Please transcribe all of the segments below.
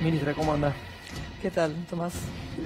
Ministra, ¿cómo anda? ¿Qué tal, Tomás?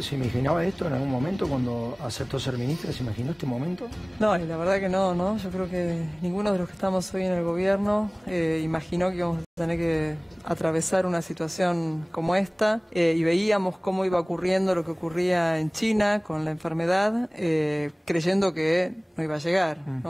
¿Se imaginaba esto en algún momento cuando aceptó ser ministra? ¿Se imaginó este momento? No, la verdad que no, ¿no? Yo creo que ninguno de los que estamos hoy en el gobierno eh, imaginó que íbamos a tener que atravesar una situación como esta eh, y veíamos cómo iba ocurriendo lo que ocurría en China con la enfermedad, eh, creyendo que no iba a llegar, mm.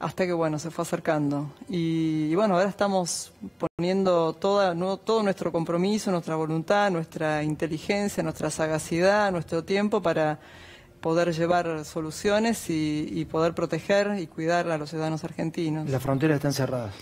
Hasta que bueno, se fue acercando. Y, bueno, ahora estamos poniendo toda, todo nuestro compromiso, nuestra voluntad, nuestra inteligencia, nuestra sagacidad, nuestro tiempo para poder llevar soluciones y, poder proteger y cuidar a los ciudadanos argentinos. ¿Las fronteras están cerradas?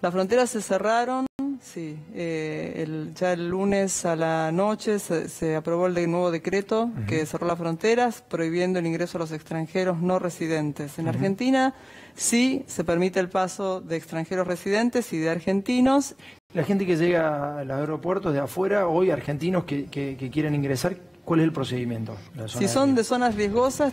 Las fronteras se cerraron, sí. Eh, ya el lunes a la noche se, aprobó el nuevo decreto que cerró las fronteras, prohibiendo el ingreso a los extranjeros no residentes. En Argentina sí se permite el paso de extranjeros residentes y de argentinos. La gente que llega a los aeropuertos de afuera, hoy argentinos que, que, quieren ingresar, ¿Cuál es el procedimiento? Si son de zonas riesgosas,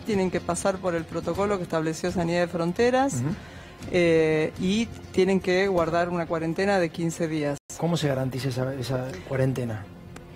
tienen que pasar por el protocolo que estableció Sanidad de Fronteras. Eh, y tienen que guardar una cuarentena de 15 días. ¿Cómo se garantiza esa, cuarentena?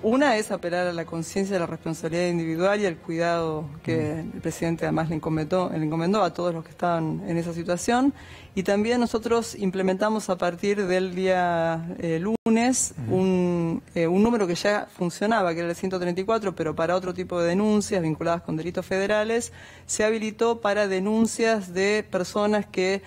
Una es apelar a la conciencia de la responsabilidad individual y al cuidado que el presidente además le encomendó, le encomendó a todos los que estaban en esa situación. Y también nosotros implementamos a partir del día eh, lunes un, eh, un, número que ya funcionaba, que era el 134, pero para otro tipo de denuncias vinculadas con delitos federales, se habilitó para denuncias de personas que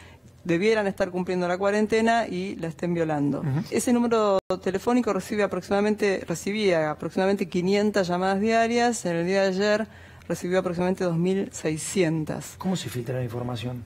debieran estar cumpliendo la cuarentena y la estén violando. Ese número telefónico recibe aproximadamente, recibía aproximadamente 500 llamadas diarias. En el día de ayer recibió aproximadamente 2.600. ¿Cómo se filtra la información?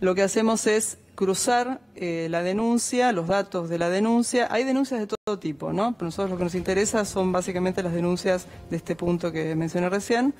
Lo que hacemos es cruzar eh, la denuncia, los datos de la denuncia. Hay denuncias de todo tipo, ¿no? Pero nosotros lo que nos interesa son básicamente las denuncias de este punto que mencioné recién.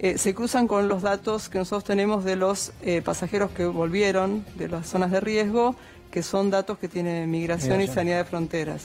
Eh, se cruzan con los datos que nosotros tenemos de los eh, pasajeros que volvieron de las zonas de riesgo, que son datos que tiene Migración, y Sanidad de Fronteras.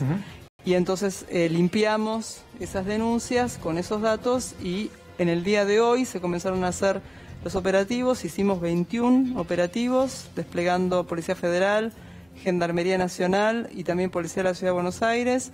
Y entonces eh, limpiamos esas denuncias con esos datos y en el día de hoy se comenzaron a hacer los operativos, hicimos 21 operativos desplegando Policía Federal, Gendarmería Nacional y también Policía de la Ciudad de Buenos Aires.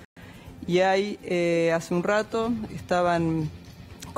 Y ahí hace un rato estaban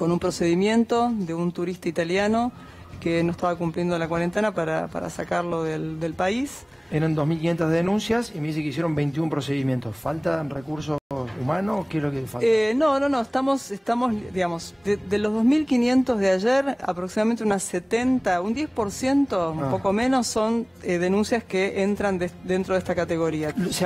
con un procedimiento de un turista italiano que no estaba cumpliendo la cuarentena para, sacarlo del, país. Eran 2.500 denuncias y me dice que hicieron 21 procedimientos. ¿Faltan recursos humanos? ¿Qué es lo que falta? Eh, no, no, no. Estamos, estamos digamos, de, los 2.500 de ayer, aproximadamente unas 70, un 10%, un ah. poco menos, son eh, denuncias que entran dentro de esta categoría. Se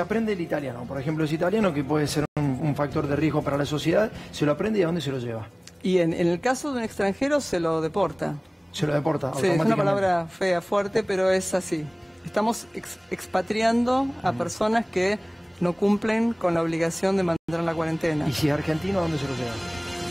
aprende el italiano. Por ejemplo, es italiano, que puede ser un, un factor de riesgo para la sociedad, se lo aprende y a dónde se lo lleva. Y en, el caso de un extranjero se lo deporta. Se lo deporta. Sí, es una palabra fea, fuerte, pero es así. Estamos expatriando a personas que no cumplen con la obligación de mantener la cuarentena. ¿Y si es argentino, dónde se lo lleva?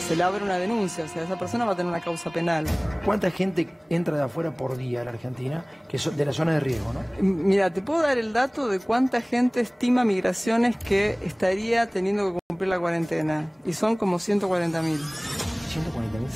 Se le abre una denuncia, o sea, esa persona va a tener una causa penal. ¿Cuánta gente entra de afuera por día a la Argentina, que son de la zona de riesgo, no? Mira, te puedo dar el dato de cuánta gente estima migraciones que estaría teniendo que cumplir la cuarentena, y son como 140 mil.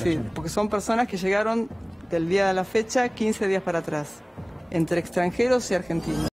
Sí, porque son personas que llegaron del día de la fecha 15 días para atrás, entre extranjeros y argentinos.